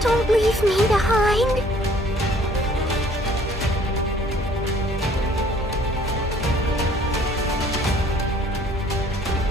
Don't leave me behind.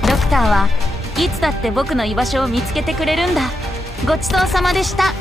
ドクターはいつだって僕の居場所を見つけてくれるんだごちそうさまでした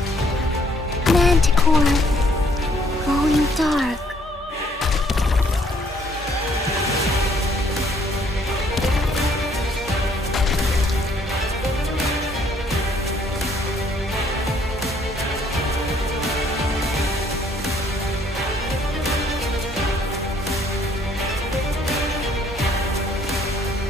Manticore. Going dark.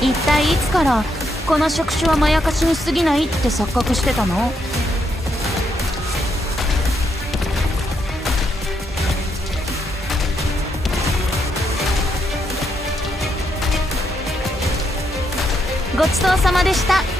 一体いつからこの触手はまやかしに過ぎないって錯覚してたの？ごちそうさまでした。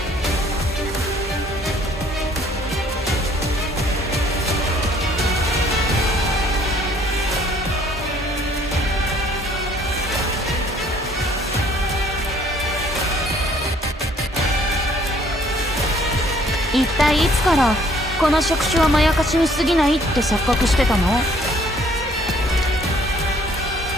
一体いつからこの職種はまやかしに過ぎないって錯覚してたの？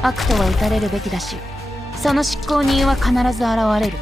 悪とは打たれるべきだしその執行人は必ず現れる。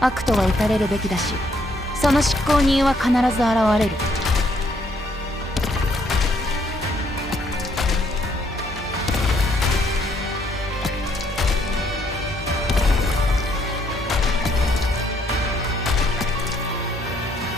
悪とは打たれるべきだしその執行人は必ず現れる。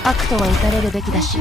悪とは打たれるべきだし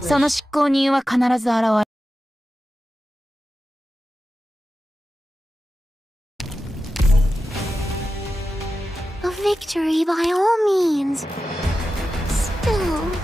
その執行人は必ず現れる。victory by all means. Still...